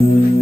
Mm-hmm.